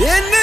In